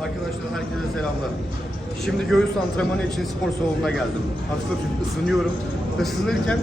Arkadaşlar herkese selamlar. Şimdi göğüs antrenmanı için spor salonuna geldim. Hafif ısınıyorum. Isınırken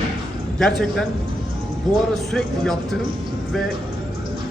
gerçekten bu ara sürekli yaptığım ve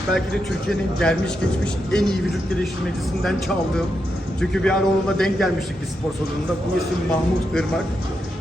belki de Türkiye'nin gelmiş geçmiş en iyi vücut geliştirmecisinden çaldığım. Çünkü bir ara onunla denk gelmiştik bir spor salonunda. Bu isim Mahmut Irmak.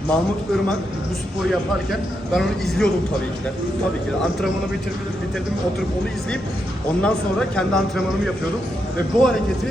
Mahmut Irmak bu sporu yaparken ben onu izliyordum tabii ki de. Tabii ki de antrenmanı bitirdim, bitirdim oturup onu izleyip ondan sonra kendi antrenmanımı yapıyordum. Ve bu hareketi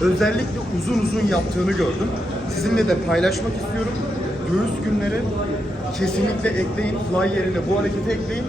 özellikle uzun uzun yaptığını gördüm. Sizinle de paylaşmak istiyorum. Göğüs günleri kesinlikle ekleyin. Fly yerine bu hareketi ekleyin.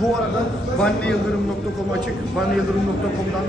Bu arada vanneyıldırım.com açık. vanneyıldırım.com'dan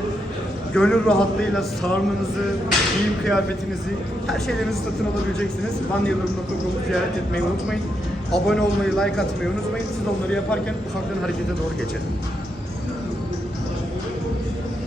gönül rahatlığıyla sarmanızı, giyim kıyafetinizi, her şeylerinizi satın alabileceksiniz. vanneyıldırım.com'u ziyaret etmeyi unutmayın. Abone olmayı, like atmayı unutmayın. Siz onları yaparken ufaktan harekete doğru geçelim.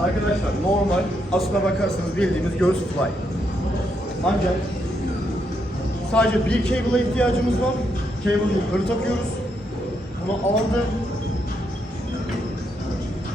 Arkadaşlar normal aslına bakarsanız bildiğimiz göğüs fly. Ancak sadece bir cable'a ihtiyacımız var. Cable'ı yukarı takıyoruz. Bunu aldım.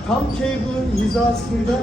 Tam cable'ın hizasında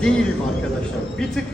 değilim arkadaşlar. Bir tık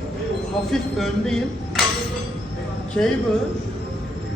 hafif öndeyim. Cable'ı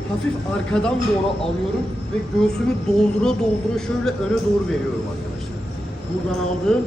hafif arkadan doğru alıyorum ve göğsümü doldura doldura şöyle öne doğru veriyorum arkadaşlar. Buradan aldım.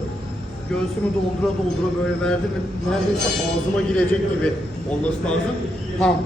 Göğsümü doldura doldura böyle verdim ve neredeyse ağzıma girecek gibi olması lazım. Pump,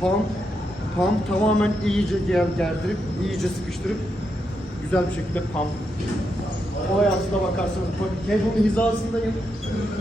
pump, pump tamamen iyice ger gerdirip, iyice sıkıştırıp güzel bir şekilde pump. Olay aslına bakarsanız cable'ın hizasındayım.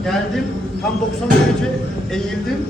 Geldim, tam 90 derece eğildim.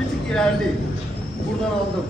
Bir tık ilerideyim. Buradan aldım.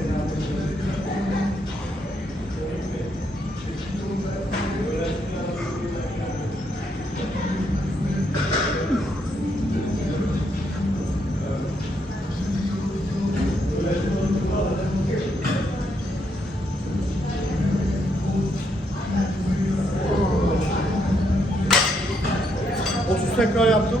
...30 tekrar yaptım.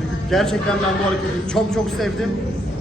Çünkü gerçekten ben bu hareketi çok çok sevdim.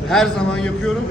Her zaman yapıyorum.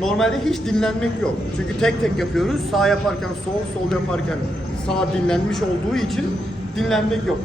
Normalde hiç dinlenmek yok. Çünkü tek tek yapıyoruz. Sağ yaparken sol, sol yaparken sağ dinlenmiş olduğu için dinlenmek yok.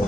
Oh.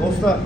Dostlar,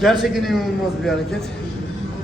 gerçekten inanılmaz bir hareket.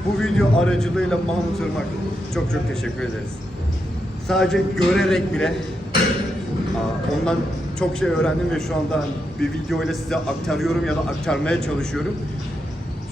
Bu video aracılığıyla Mahmut Irmak çok çok teşekkür ederiz. Sadece görerek bile ondan çok şey öğrendim ve şu anda bir video ile size aktarıyorum ya da aktarmaya çalışıyorum.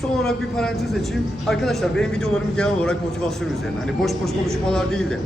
Son olarak bir parantez açayım. Arkadaşlar benim videolarım genel olarak motivasyon üzerine. Hani boş boş konuşmalar değil de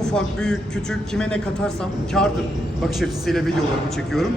ufak, büyük, küçük kime ne katarsam kârdır bakış açısıyla videolarımı çekiyorum.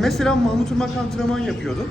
Mesela Mahmut Irmak antrenman yapıyordu.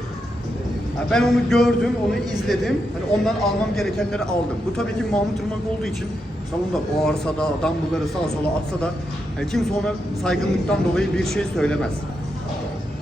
Ha, Ben onu gördüm, onu izledim. Hani ondan almam gerekenleri aldım. Bu tabii ki Mahmut Irmak olduğu için salonda bağırsa da, dumbbellları sağa sola atsa da hani kimse ona saygınlıktan dolayı bir şey söylemez.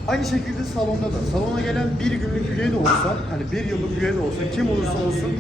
Aynı şekilde salonda da. Salona gelen bir günlük üye de olsa, hani bir yıllık üye de olsa, kim olursa olsun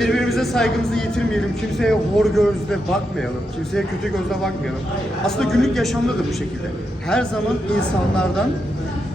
birbirimize saygımızı yitirmeyelim, kimseye hor gözle bakmayalım, kimseye kötü gözle bakmayalım. Aslında günlük yaşamda da bu şekilde. Her zaman insanlardan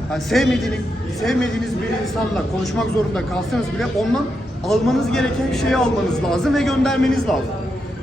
yani sevmediğini, sevmediğiniz bir insanla konuşmak zorunda kalsanız bile ondan almanız gereken şeyi almanız lazım ve göndermeniz lazım.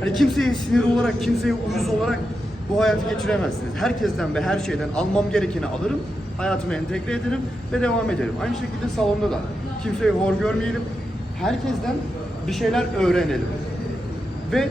Hani kimseye sinir olarak, kimseye uyuz olarak bu hayatı geçiremezsiniz. Herkesten ve her şeyden almam gerekeni alırım, hayatıma entegre ederim ve devam ederim. Aynı şekilde salonda da kimseyi hor görmeyelim. Herkesten bir şeyler öğrenelim. Ve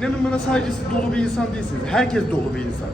inanın bana sadece siz dolu bir insan değilsiniz. Herkes dolu bir insan.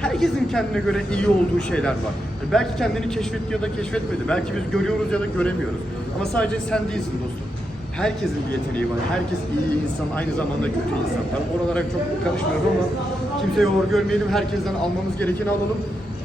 Herkesin kendine göre iyi olduğu şeyler var. Yani belki kendini keşfetti ya da keşfetmedi. Belki biz görüyoruz ya da göremiyoruz. Ama sadece sen değilsin dostum. Herkesin bir yeteneği var. Herkes iyi insan, aynı zamanda kötü insan. Ben oralara çok karışmıyorum ama kimseyi hor görmeyelim. Herkesten almamız gerekeni alalım.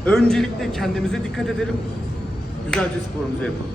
Öncelikle kendimize dikkat edelim. Güzelce sporumuzu yapalım.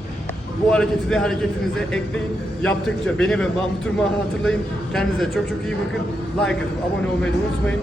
Bu hareketi de hareketinize ekleyin. Yaptıkça beni ve Mahmut hatırlayın. Kendinize çok çok iyi bakın. Like atıp abone olmayı unutmayın.